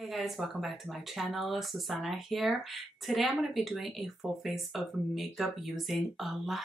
Hey guys, welcome back to my channel. Suzana here. Today I'm going to be doing a full face of makeup using a lot,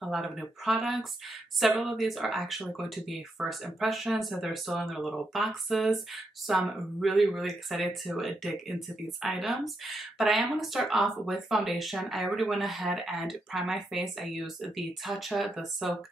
a lot of new products. Several of these are actually going to be first impressions, so they're still in their little boxes. So I'm really, really excited to dig into these items. But I am going to start off with foundation. I already went ahead and prime my face. I used the Tatcha, the Silk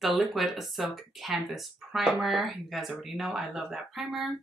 the Liquid Silk Canvas Primer. You guys already know I love that primer.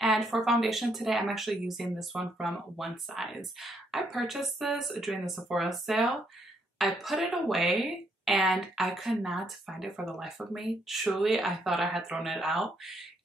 And for foundation today, I'm actually using this one from One Size. I purchased this during the Sephora sale. I put it away and I could not find it for the life of me. Truly, I thought I had thrown it out.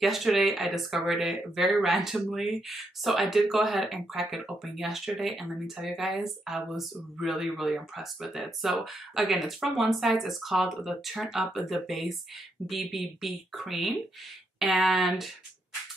Yesterday, I discovered it very randomly. So I did go ahead and crack it open yesterday. And let me tell you guys, I was really, really impressed with it. So again, it's from One Size. It's called the Turn Up the Base BBB Cream. And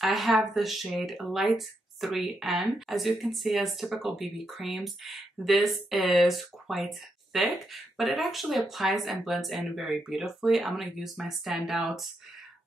I have the shade Light 3N. As you can see, as typical BB creams, this is quite thick, but it actually applies and blends in very beautifully. I'm going to use my standout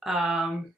um,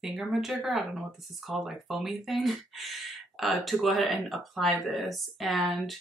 finger majigger, I don't know what this is called, like foamy thing, uh, to go ahead and apply this. And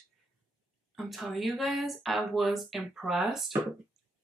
I'm telling you guys, I was impressed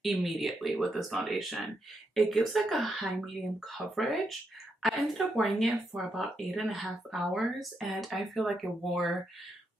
immediately with this foundation. It gives like a high medium coverage. I ended up wearing it for about eight and a half hours and I feel like it wore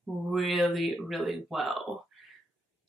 really, really well.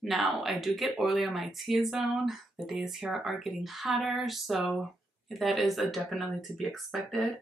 Now, I do get oily on my T-zone. The days here are getting hotter, so that is definitely to be expected.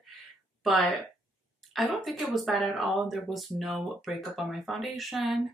But I don't think it was bad at all. There was no breakup on my foundation.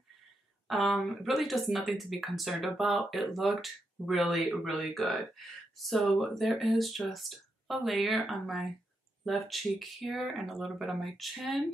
Um, really just nothing to be concerned about. It looked really, really good. So there is just a layer on my left cheek here and a little bit on my chin.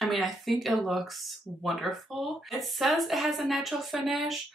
I mean, I think it looks wonderful. It says it has a natural finish.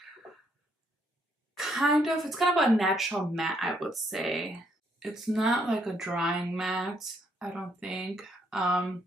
Kind of. It's kind of a natural matte, I would say. It's not like a drying matte, I don't think. Um,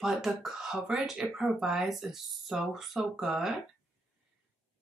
but the coverage it provides is so, so good.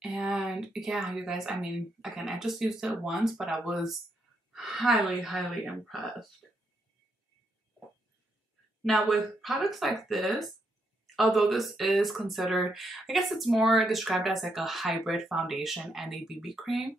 And yeah, you guys, I mean, again, I just used it once, but I was highly, highly impressed. Now with products like this, although this is considered, I guess it's more described as like a hybrid foundation and a BB cream,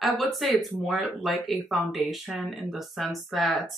I would say it's more like a foundation in the sense that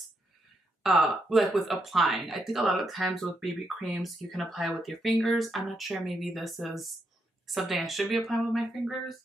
uh, like with applying. I think a lot of times with BB creams, you can apply with your fingers. I'm not sure, maybe this is something I should be applying with my fingers.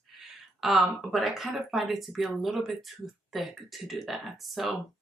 Um, but I kind of find it to be a little bit too thick to do that. So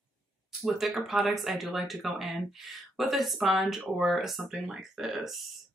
with thicker products, I do like to go in with a sponge or something like this.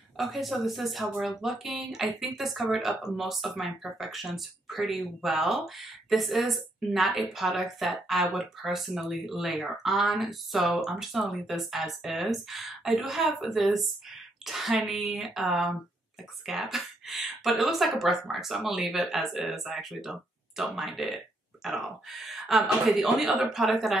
Okay, so this is how we're looking. I think this covered up most of my imperfections pretty well. This is not a product that I would personally layer on, so I'm just gonna leave this as is. I do have this tiny um, like scab, but it looks like a birthmark, so I'm gonna leave it as is. I actually don't don't mind it at all. Um, okay, the only other product that I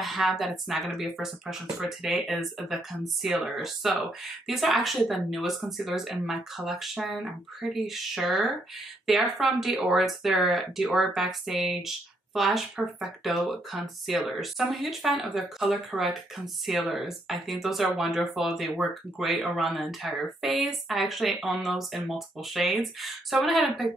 have that it's not going to be a first impression for today is the concealer. So these are actually the newest concealers in my collection. I'm pretty sure. They are from Dior. It's their Dior Backstage Flash Perfector concealers. So I'm a huge fan of their color correct concealers. I think those are wonderful. They work great around the entire face. I actually own those in multiple shades. So I went ahead and picked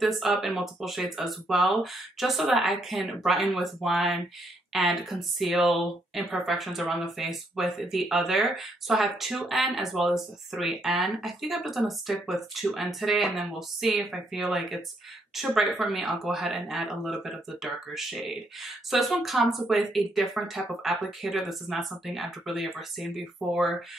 this up in multiple shades as well, just so that I can brighten with one and conceal imperfections around the face with the other. So I have 2N as well as 3N. I think I'm just gonna stick with 2N today and then we'll see if I feel like it's too bright for me, I'll go ahead and add a little bit of the darker shade. So this one comes with a different type of applicator. This is not something I've really ever seen before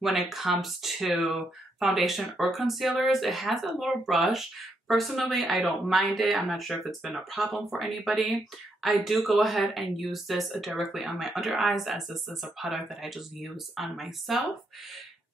when it comes to foundation or concealers. It has a little brush. Personally, I don't mind it. I'm not sure if it's been a problem for anybody. I do go ahead and use this directly on my under eyes as this is a product that I just use on myself.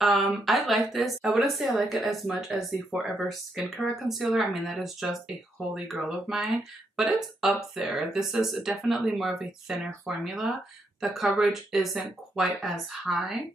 Um, I like this. I wouldn't say I like it as much as the Forever Skin Correct Concealer. I mean, that is just a holy grail of mine, but it's up there. This is definitely more of a thinner formula. The coverage isn't quite as high,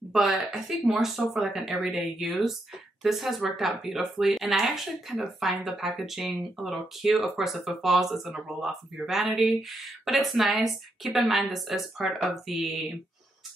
but I think more so for like an everyday use. This has worked out beautifully and I actually kind of find the packaging a little cute. Of course, if it falls, it's gonna roll off of your vanity, but it's nice. Keep in mind this is part of the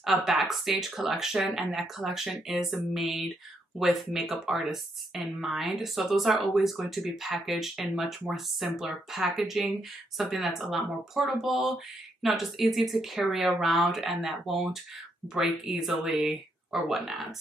a backstage collection and that collection is made with makeup artists in mind. So those are always going to be packaged in much more simpler packaging, something that's a lot more portable, you know, just easy to carry around and that won't break easily or whatnot.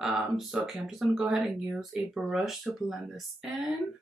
Um, so okay, I'm just gonna go ahead and use a brush to blend this in,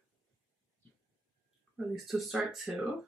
or at least to start to.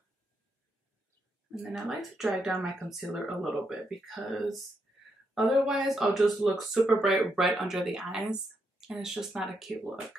And then I like to drag down my concealer a little bit because otherwise I'll just look super bright right under the eyes and it's just not a cute look.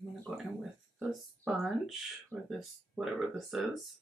I'm gonna go in with the sponge or this, whatever this is.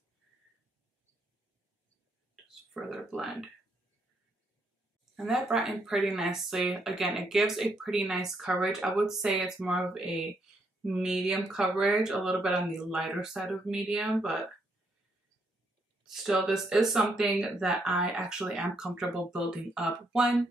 Just further blend. And that brightened pretty nicely. Again, it gives a pretty nice coverage. I would say it's more of a medium coverage, a little bit on the lighter side of medium, but still this is something that I actually am comfortable building up. One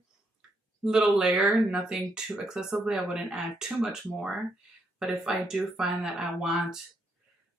little layer, nothing too excessively. I wouldn't add too much more. But if I do find that I want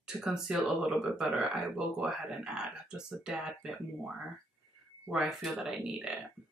to conceal a little bit better, I will go ahead and add just a tad bit more where I feel that I need it.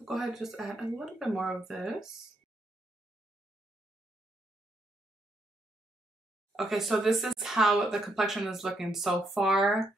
I'll go ahead and just add a little bit more of this. Okay, so this is how the complexion is looking so far.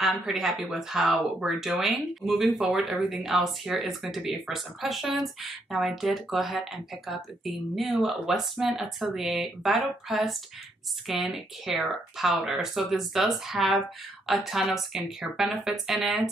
I'm pretty happy with how we're doing. Moving forward, everything else here is going to be first impressions. Now I did go ahead and pick up the new Westman Atelier Vital Pressed Skin Care Powder. So this does have a ton of skincare benefits in it.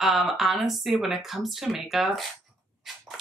Um, honestly, when it comes to makeup,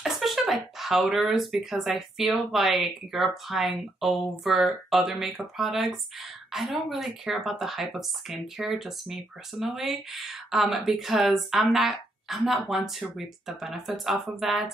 especially like powders because I feel like you're applying over other makeup products. I don't really care about the hype of skincare, just me personally, um, because I'm not I'm not one to reap the benefits off of that.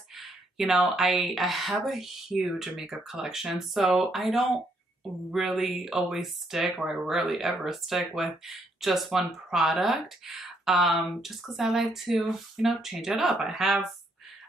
You know, I I have a huge makeup collection, so I don't really always stick or I rarely ever stick with just one product um, just because I like to, you know, change it up. I have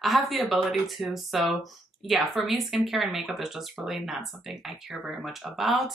I have the ability to. So yeah, for me, skincare and makeup is just really not something I care very much about.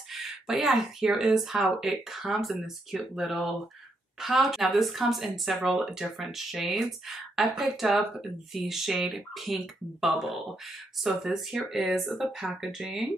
But yeah, here is how it comes in this cute little pouch. Now this comes in several different shades. I picked up the shade Pink Bubble. So this here is the packaging.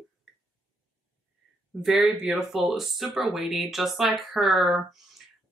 Very beautiful, super weighty, just like her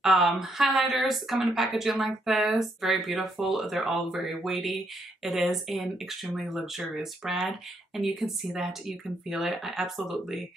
um, highlighters come in a packaging like this, very beautiful. They're all very weighty. It is an extremely luxurious brand and you can see that, you can feel it. I absolutely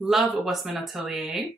love Westman Atelier.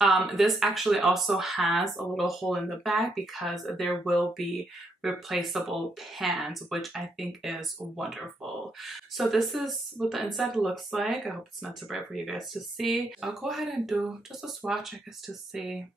Um, this actually also has a little hole in the back because there will be replaceable pans, which I think is wonderful. So this is what the inside looks like. I hope it's not too bright for you guys to see. I'll go ahead and do just a swatch, I guess, to see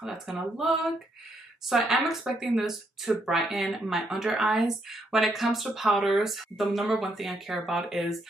how that's gonna look. So I am expecting this to brighten my under eyes. When it comes to powders, the number one thing I care about is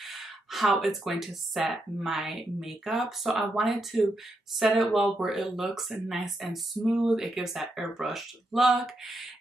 how it's going to set my makeup. So I wanted to set it well where it looks nice and smooth. It gives that airbrushed look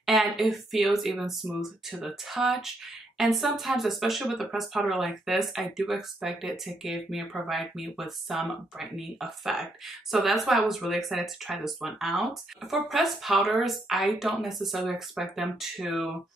and it feels even smooth to the touch. And sometimes, especially with a pressed powder like this, I do expect it to give me or provide me with some brightening effect. So that's why I was really excited to try this one out. For pressed powders, I don't necessarily expect them to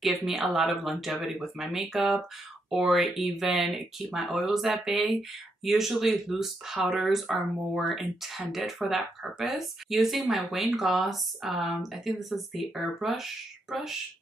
give me a lot of longevity with my makeup or even keep my oils at bay. Usually loose powders are more intended for that purpose. Using my Wayne Goss, um, I think this is the airbrush brush,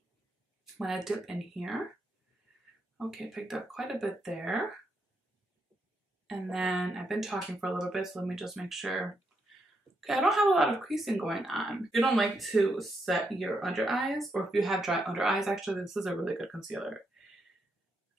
when I dip in here. Okay, picked up quite a bit there. And then I've been talking for a little bit, so let me just make sure. Okay, I don't have a lot of creasing going on. If you don't like to set your under eyes, or if you have dry under eyes, actually this is a really good concealer.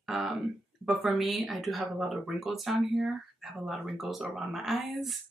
Um, but for me, I do have a lot of wrinkles down here. I have a lot of wrinkles around my eyes.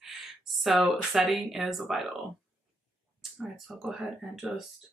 So setting is vital. All right, so I'll go ahead and just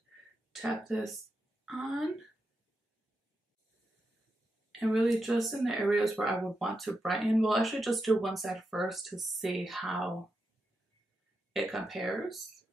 tap this on and really just in the areas where I would want to brighten. We'll actually just do one side first to see how it compares.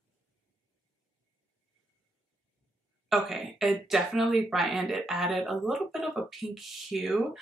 Okay, it definitely brightened. It added a little bit of a pink hue.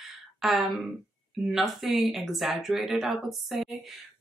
Um, nothing exaggerated, I would say,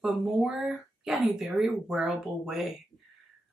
but more, yeah, in a very wearable way.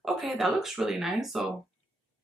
Okay, that looks really nice. So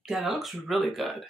yeah, that looks really good.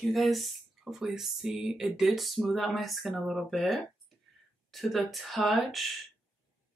You guys hopefully see it did smooth out my skin a little bit. To the touch,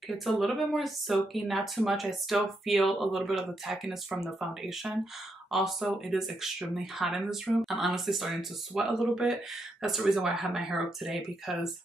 it's a little bit more silky, not too much. I still feel a little bit of the tackiness from the foundation. Also, it is extremely hot in this room. I'm honestly starting to sweat a little bit. That's the reason why I have my hair up today because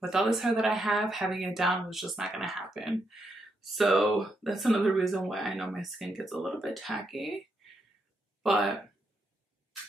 with all this hair that I have, having it down was just not gonna happen. So that's another reason why I know my skin gets a little bit tacky. But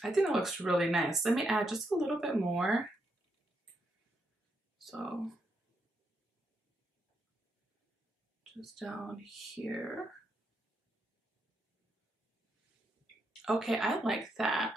I think it looks really nice. Let me add just a little bit more. So just down here. Okay, I like that.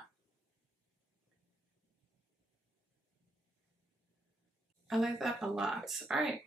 I like that a lot. All right.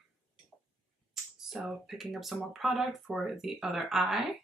So picking up some more product for the other eye.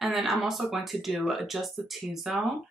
And then I'm also going to do just the T-zone.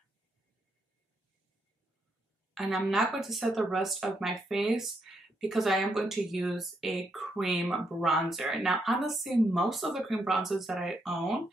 And I'm not going to set the rest of my face because I am going to use a cream bronzer. Now, honestly, most of the cream bronzers that I own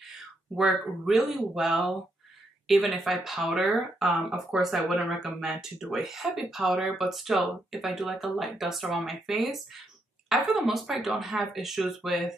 work really well even if I powder, um, of course I wouldn't recommend to do a heavy powder, but still, if I do like a light duster on my face, I for the most part don't have issues with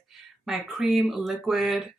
my cream, liquid,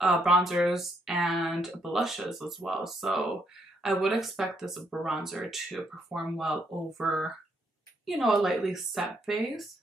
uh, bronzers, and blushes as well. So I would expect this bronzer to perform well over, you know, a lightly set face.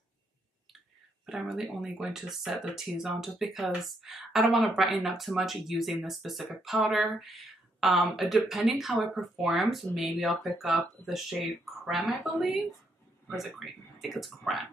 But I'm really only going to set the T-zone just because I don't want to brighten up too much using this specific powder. Um, depending how it performs, maybe I'll pick up the shade Creme, I believe. Or is it cream? I think it's creme.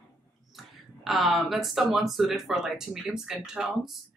Um, that's the one suited for light to medium skin tones.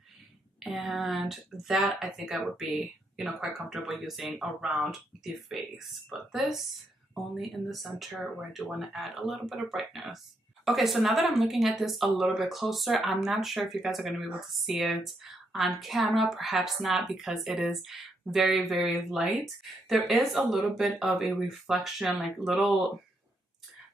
And that I think I would be, you know, quite comfortable using around the face. But this only in the center where I do want to add a little bit of brightness. Okay, so now that I'm looking at this a little bit closer, I'm not sure if you guys are going to be able to see it on camera, perhaps not because it is very, very light. There is a little bit of a reflection, like little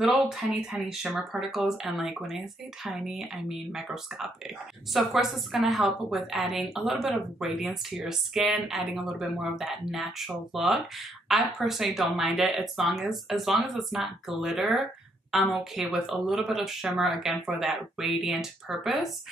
little tiny tiny shimmer particles and like when I say tiny I mean microscopic. So of course this is to help with adding a little bit of radiance to your skin, adding a little bit more of that natural look. I personally don't mind it as long as as long as it's not glitter. I'm okay with a little bit of shimmer again for that radiant purpose.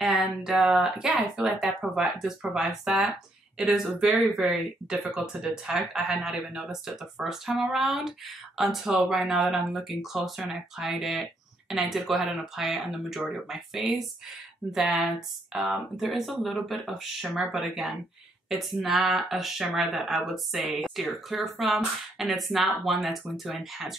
And uh, yeah, I feel like that provide this provides that. It is very, very difficult to detect. I had not even noticed it the first time around until right now that I'm looking closer and I applied it and I did go ahead and apply it on the majority of my face that um, there is a little bit of shimmer, but again, it's not a shimmer that I would say steer clear from, and it's not one that's going to enhance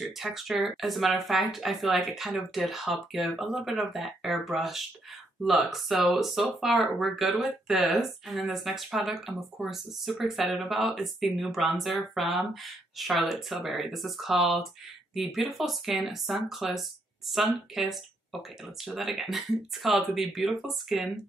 your texture. As a matter of fact, I feel like it kind of did help give a little bit of that airbrushed look. So, so far we're good with this. And then this next product I'm of course super excited about is the new bronzer from Charlotte Tilbury. This is called the Beautiful Skin Sun Kissed, Sun Kissed, okay, let's do that again. it's called the Beautiful Skin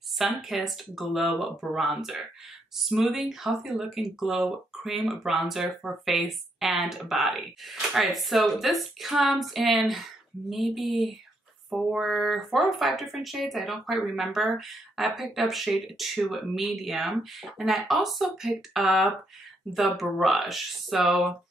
Sun Kissed Glow Bronzer. Smoothing, healthy looking glow cream bronzer for face and body. All right, so this comes in maybe four, four or five different shades. I don't quite remember. I picked up shade two medium and I also picked up the brush. So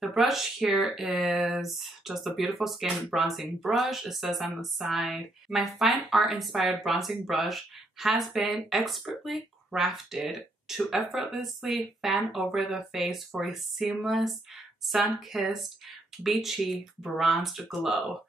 the brush here is just a beautiful skin bronzing brush. It says on the side, my fine art inspired bronzing brush has been expertly crafted to effortlessly fan over the face for a seamless, sun-kissed, beachy, bronzed glow.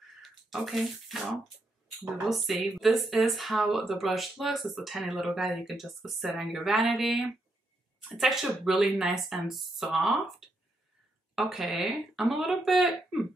Okay, well, we will see. This is how the brush looks. It's a tiny little guy that you can just sit on your vanity. It's actually really nice and soft. Okay, I'm a little bit, hmm.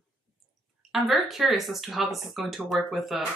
I'm very curious as to how this is going to work with a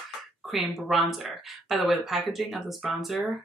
cream bronzer. By the way, the packaging of this bronzer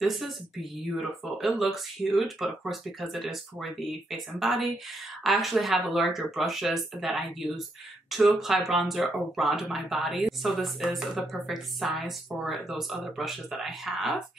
this is beautiful. It looks huge, but of course, because it is for the face and body, I actually have larger brushes that I use to apply bronzer around my body. So this is the perfect size for those other brushes that I have.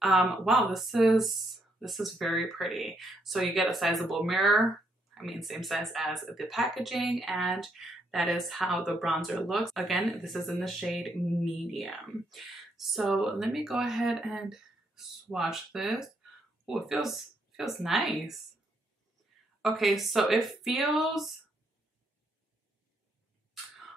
Um, wow, this is, this is very pretty. So you get a sizable mirror, I mean, same size as the packaging, and that is how the bronzer looks. Again, this is in the shade medium. So let me go ahead and swatch this. Oh, it feels, feels nice. Okay, so it feels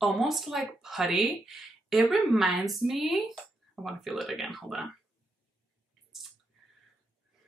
almost like putty. It reminds me, I want to feel it again, hold on.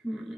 Hmm.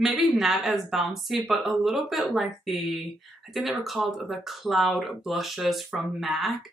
Maybe not as bouncy, but a little bit like the, I think they were called the Cloud Blushes from MAC.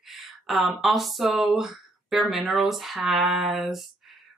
Um, also, Bare Minerals has,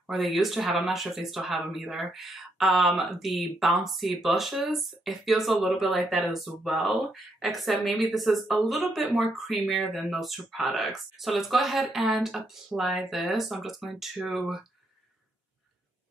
or they used to have, I'm not sure if they still have them either, um, the bouncy blushes. It feels a little bit like that as well, except maybe this is a little bit more creamier than those two products. So let's go ahead and apply this. I'm just going to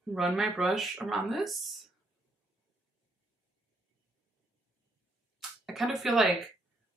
run my brush around this. I kind of feel like,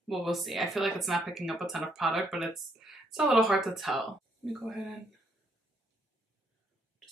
well, we'll see. I feel like it's not picking up a ton of product, but it's, it's a little hard to tell. Let me go ahead and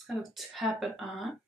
kind of tap it on.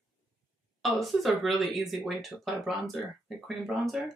Oh, this is a really easy way to apply bronzer, like cream bronzer.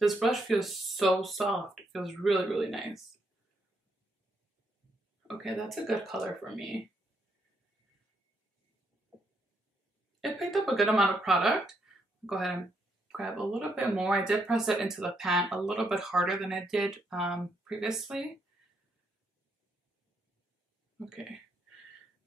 This brush feels so soft. It feels really, really nice. Okay, that's a good color for me. It picked up a good amount of product. Go ahead and grab a little bit more. I did press it into the pan a little bit harder than I did um, previously. Okay.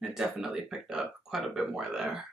It definitely picked up quite a bit more there.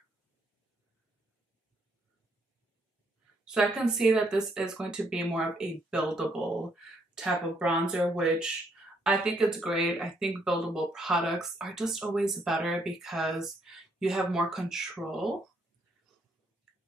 So I can see that this is going to be more of a buildable type of bronzer, which I think it's great. I think buildable products are just always better because you have more control.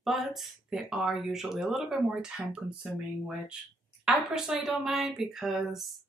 But they are usually a little bit more time consuming, which I personally don't mind because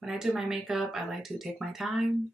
when I do my makeup, I like to take my time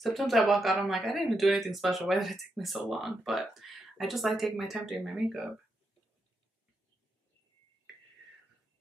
Sometimes I walk out, I'm like, I didn't even do anything special. Why did it take me so long? But I just like taking my time doing my makeup.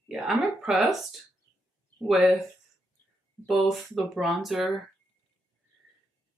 Yeah, I'm impressed with both the bronzer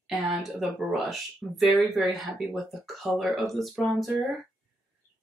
and the brush. Very, very happy with the color of this bronzer.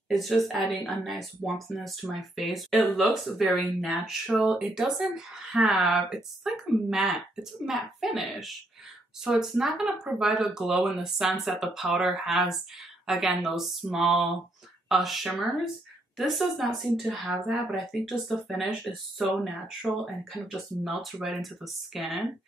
It's just adding a nice warmthness to my face. It looks very natural. It doesn't have, it's like a matte, it's a matte finish. So it's not going to provide a glow in the sense that the powder has, again, those small uh, shimmers. This does not seem to have that, but I think just the finish is so natural and kind of just melts right into the skin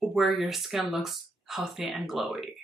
where your skin looks healthy and glowy.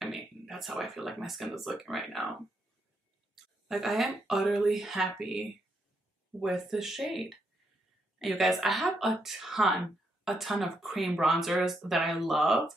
I mean, that's how I feel like my skin is looking right now. Like I am utterly happy with the shade. And you guys, I have a ton a ton of cream bronzers that I love.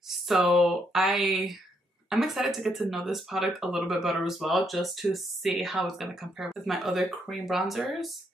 So I I'm excited to get to know this product a little bit better as well, just to see how it's gonna compare with my other cream bronzers.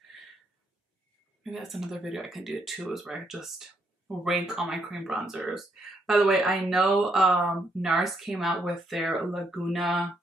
Maybe that's another video I can do too, is where I just rank all my cream bronzers. By the way, I know um, NARS came out with their Laguna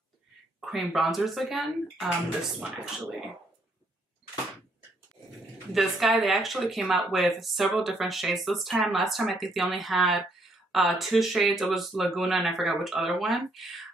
cream bronzers again. Um, this one actually this guy, they actually came out with several different shades this time. Last time, I think they only had uh, two shades. It was Laguna and I forgot which other one.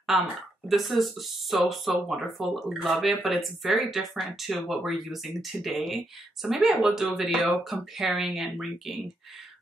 Um, this is so, so wonderful. Love it, but it's very different to what we're using today. So maybe I will do a video comparing and ranking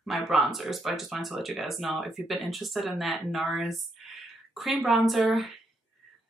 my bronzers, but I just wanted to let you guys know if you've been interested in that NARS cream bronzer,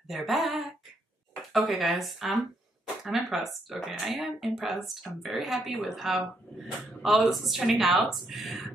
they're back. Okay guys, I'm I'm impressed. Okay, I am impressed. I'm very happy with how all this is turning out.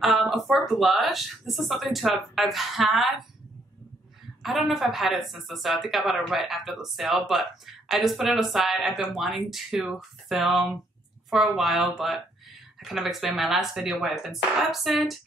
Um, for blush, this is something to have, I've had, I don't know if I've had it since the sale. I think I bought it right after the sale, but I just put it aside. I've been wanting to film for a while, but I kind of explained my last video why I've been so absent.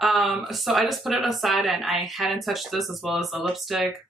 Um, so I just put it aside and I hadn't touched this as well as the lipstick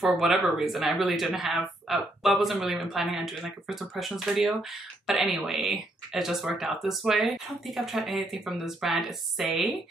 for whatever reason. I really didn't have, uh, I wasn't really even planning on doing like a first impressions video. But anyway, it just worked out this way. I don't think I've tried anything from this brand, Saie.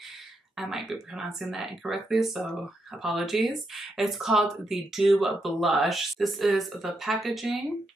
I might be pronouncing that incorrectly, so apologies. It's called the Dew Blush. This is the packaging.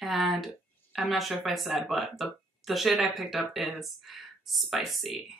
And I'm not sure if I said, but the, the shade I picked up is Spicy.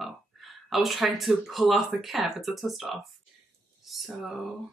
Oh, I was trying to pull off the cap. It's a twist off. So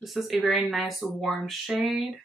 this is a very nice warm shade.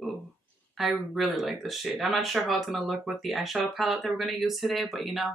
Ooh, I really like this shade. I'm not sure how it's going to look with the eyeshadow palette that we're going to use today, but you know,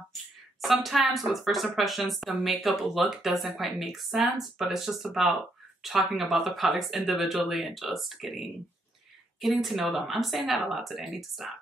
sometimes with first impressions, the makeup look doesn't quite make sense, but it's just about talking about the products individually and just getting getting to know them. I'm saying that a lot today. I need to stop.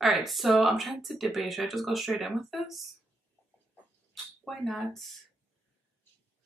All right, so I'm trying to debate. Should I just go straight in with this? Why not?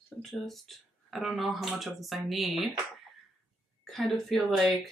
So just, I don't know how much of this I need. Kind of feel like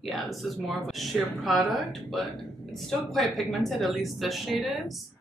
yeah, this is more of a sheer product, but it's still quite pigmented, at least this shade is.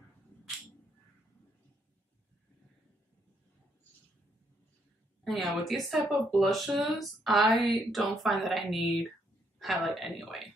And yeah, with these type of blushes, I don't find that I need highlight anyway.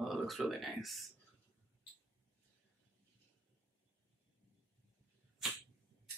Oh, it looks really nice.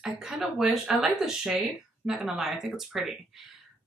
I kind of wish, I like the shade, I'm not gonna lie, I think it's pretty.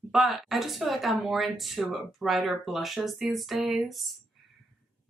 But I just feel like I'm more into brighter blushes these days.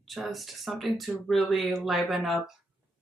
Just something to really liven up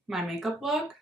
my makeup look.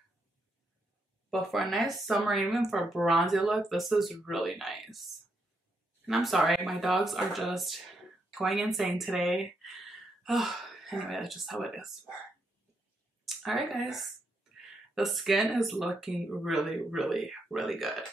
But for a nice summer, even for a bronzy look, this is really nice. And I'm sorry, my dogs are just going insane today. Oh, anyway, that's just how it is. All right, guys. The skin is looking really, really, really good.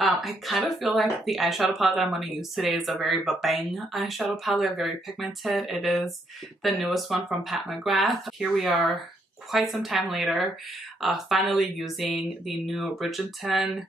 Um, I kind of feel like the eyeshadow palette that I'm going to use today is a very bang eyeshadow palette, very pigmented. It is the newest one from Pat McGrath. Here we are quite some time later, uh, finally using the new Bridgerton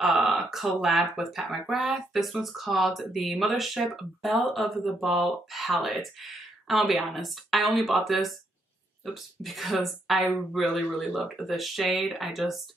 uh, collab with Pat McGrath. This one's called the Mothership Belle of the Ball palette. I'm gonna be honest, I only bought this, oops, because I really, really loved this shade. I just,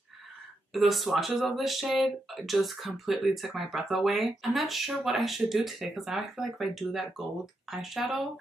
the swatches of this shade just completely took my breath away. I'm not sure what I should do today because now I feel like if I do that gold eyeshadow,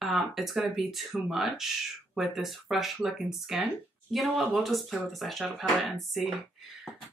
um, it's gonna be too much with this fresh looking skin. You know what, we'll just play with this eyeshadow palette and see,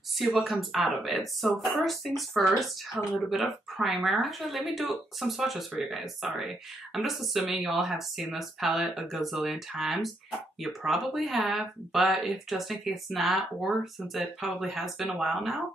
see what comes out of it. So first things first, a little bit of primer. Actually, let me do some swatches for you guys, sorry. I'm just assuming you all have seen this palette a gazillion times. You probably have, but if just in case not, or since it probably has been a while now,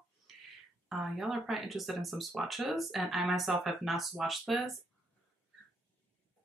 uh, y'all are probably interested in some swatches, and I myself have not swatched this.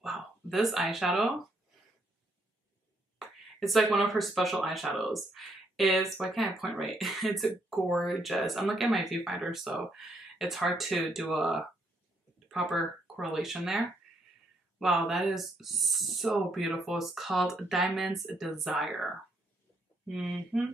Wow, this eyeshadow it's like one of her special eyeshadows. Is why can't I point right? it's gorgeous. I'm looking at my viewfinder, so it's hard to do a proper correlation there. Wow, that is so beautiful. It's called Diamond's Desire. Mm-hmm.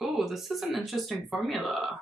Oh, this is an interesting formula.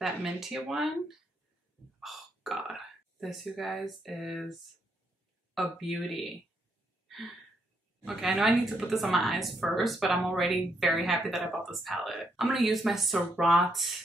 That minty one. Oh, God. This, you guys, is a beauty. Okay, I know I need to put this on my eyes first, but I'm already very happy that I bought this palette. I'm going to use my Surratt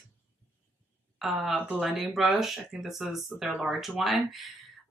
uh, blending brush. I think this is their large one.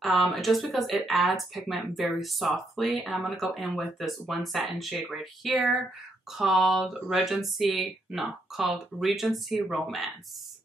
Um, just because it adds pigment very softly. And I'm going to go in with this one satin shade right here called Regency, no, called Regency Romance.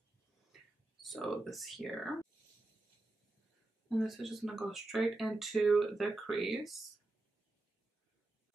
So this here. And this is just to go straight into the crease.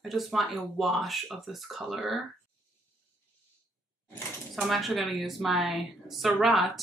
I just want a wash of this color. So I'm actually going to use my Surratt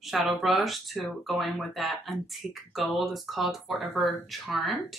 shadow brush to go in with that antique gold. It's called Forever Charmed.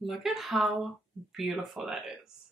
Look at how beautiful that is.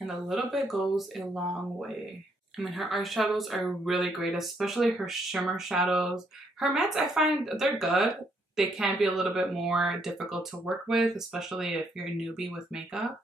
And a little bit goes a long way. I mean, her eyeshadows are really great, especially her shimmer shadows. Her mattes, I find they're good. They can be a little bit more difficult to work with, especially if you're a newbie with makeup.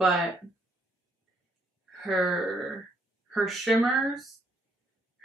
But her, her shimmers,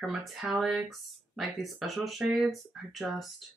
her metallics, like these special shades, are just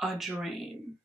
a dream.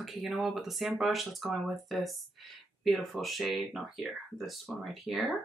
Okay, you know what? With the same brush, let's go in with this beautiful shade. No, here, this one right here.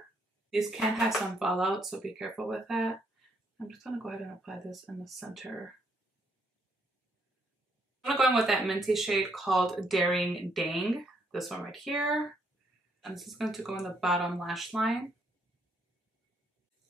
These can have some fallout, so be careful with that. I'm just gonna go ahead and apply this in the center. I'm gonna go in with that minty shade called Daring Dang. This one right here. And this is going to go in the bottom lash line.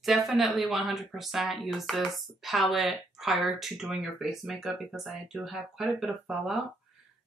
Definitely 100% use this palette prior to doing your face makeup because I do have quite a bit of fallout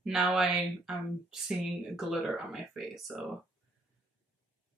now I am seeing glitter on my face. So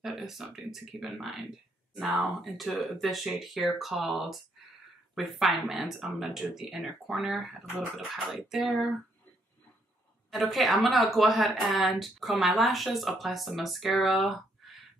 that is something to keep in mind. Now into this shade here called Refinement. I'm gonna do the inner corner, add a little bit of highlight there. And okay, I'm gonna go ahead and curl my lashes, apply some mascara,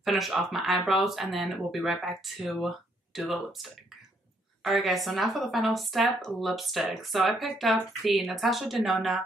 finish off my eyebrows, and then we'll be right back to do the lipstick. Alright guys, so now for the final step, lipstick. So I picked up the Natasha Denona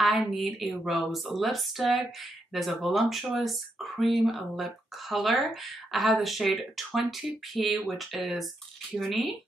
I Need a Rose lipstick. There's a voluptuous cream lip color. I have the shade 20P, which is Peony.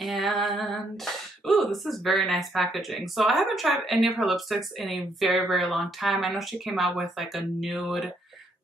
And, ooh, this is very nice packaging. So I haven't tried any of her lipsticks in a very, very long time. I know she came out with like a nude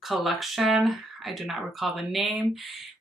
collection. I do not recall the name.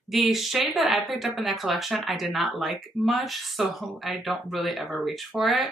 The shade that I picked up in that collection, I did not like much, so I don't really ever reach for it.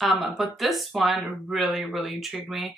Um, but this one really, really intrigued me.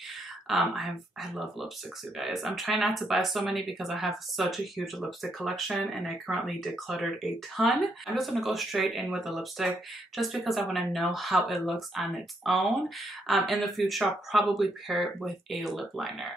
Um, I have, I love lipsticks, you guys. I'm trying not to buy so many because I have such a huge lipstick collection and I currently decluttered a ton. I'm just gonna go straight in with the lipstick just because I wanna know how it looks on its own. Um, in the future, I'll probably pair it with a lip liner.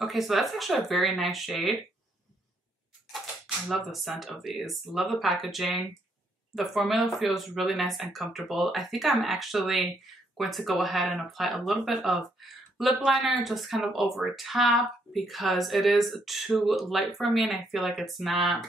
Okay, so that's actually a very nice shade. I love the scent of these. Love the packaging. The formula feels really nice and comfortable. I think I'm actually going to go ahead and apply a little bit of lip liner just kind of over top because it is too light for me and I feel like it's not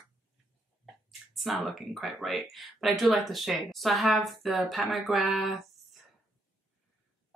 it's not looking quite right but I do like the shade so I have the Pat McGrath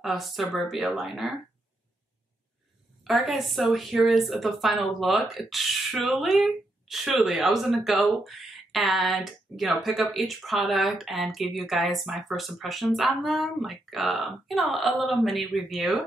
uh, Suburbia liner alright guys so here is the final look truly truly I was gonna go and you know pick up each product and give you guys my first impressions on them like uh, you know a little mini review.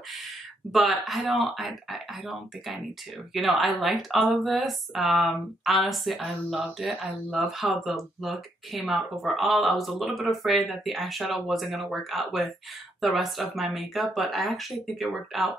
But I don't I, I don't think I need to. You know I liked all of this. Um honestly I loved it. I love how the look came out overall. I was a little bit afraid that the eyeshadow wasn't to work out with the rest of my makeup but I actually think it worked out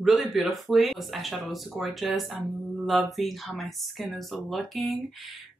really beautifully. This eyeshadow is gorgeous. I'm loving how my skin is looking.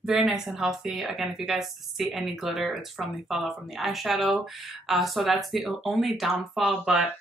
Very nice and healthy. Again, if you guys see any glitter, it's from the fallout from the eyeshadow. Uh, so that's the only downfall, but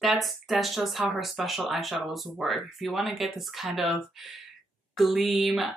that's that's just how her special eyeshadows work. If you want to get this kind of gleam um,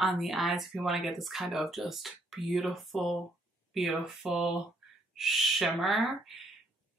on the eyes, if you want to get this kind of just beautiful, beautiful shimmer,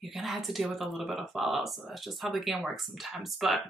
you're gonna have to deal with a little bit of fallout. So that's just how the game works sometimes. But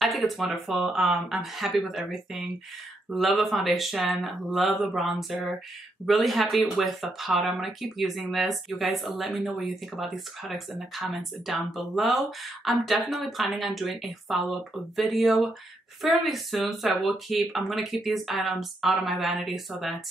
I think it's wonderful. Um, I'm happy with everything. Love the foundation, love the bronzer. Really happy with the powder. I'm gonna keep using this. You guys let me know what you think about these products in the comments down below. I'm definitely planning on doing a follow-up video fairly soon. So I will keep, I'm gonna keep these items out of my vanity so that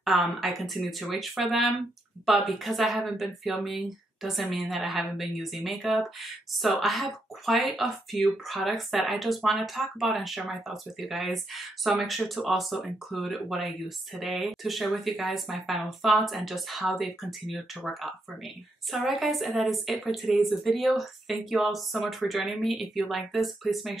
um, I continue to reach for them. But because I haven't been filming doesn't mean that I haven't been using makeup. So I have quite a few products that I just want to talk about and share my thoughts with you guys. So I'll make sure to also include what I used today to share with you guys my final thoughts and just how they've continued to work out for me. So alright guys, and that is it for today's video. Thank you all so much for joining me. If you like this, please make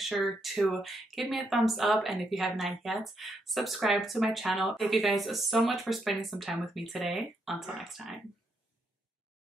sure to give me a thumbs up and if you have not yet, subscribe to my channel. Thank you guys so much for spending some time with me today. Until next time.